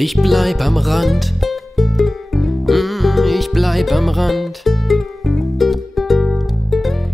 Ich bleib am Rand, mm, ich bleib am Rand.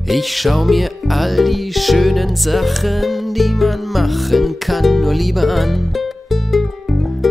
Ich schau mir all die schönen Sachen, die man machen kann, nur lieber an.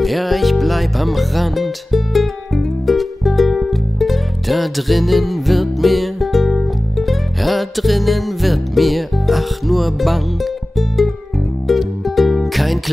Ja, ich bleib am Rand. Da drinnen wird mir, da drinnen wird mir, ach nur bang.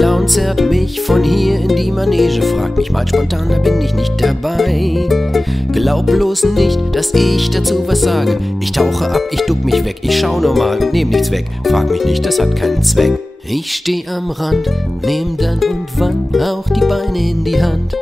Clown zerrt mich von hier in die Manege, fragt mich mal spontan, da bin ich nicht dabei. Glaub bloß nicht, dass ich dazu was sage. Ich tauche ab, ich duck mich weg, ich schau normal und nehm nichts weg. Frag mich nicht, das hat keinen Zweck. Ich steh am Rand, nehm dann und wann auch die Beine in die Hand.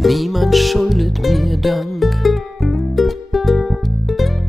Niemand schuldet mir Dank.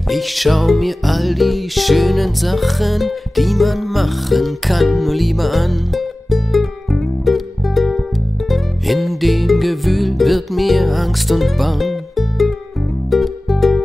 Ich schau mir all die schönen Sachen, die man machen kann, nur lieber an. In dem Gewühl wird mir Angst und Bang.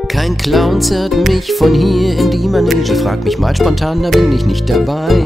Kein Clown zerrt mich von hier in die Manege, fragt mich mal spontan, da bin ich nicht dabei.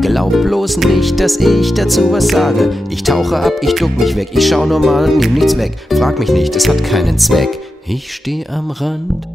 Glaub bloß nicht, dass ich dazu was sage. Ich tauche ab, ich duck mich weg, ich schau normal und nehm nichts weg. Frag mich nicht, es hat keinen Zweck. Ich steh am Rand.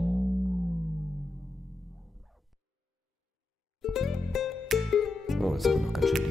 Oh, das ist aber noch ganz schön